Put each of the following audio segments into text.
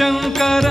शंकर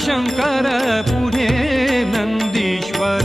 शंकर पुढे नंदीश्वर.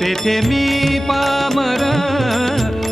तेथे मी पामर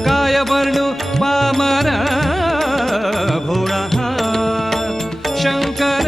काय वर्णू पामर भोळा. शङ्कर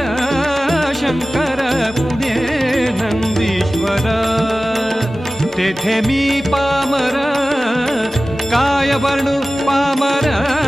शंकर शंकर पुढे नंदीश्वर. तेथे मी पामर काय वर्णू पामर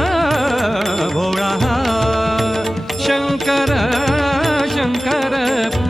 भोळा हा शंकर शंकर